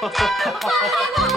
감사합니다.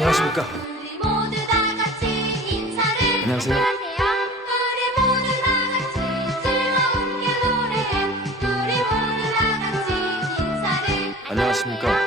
안녕하십니까? 안녕하세요. 안녕하십니까?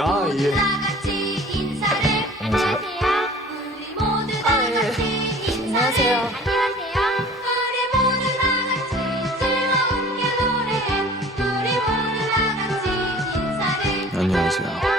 아, 예. 了解啊。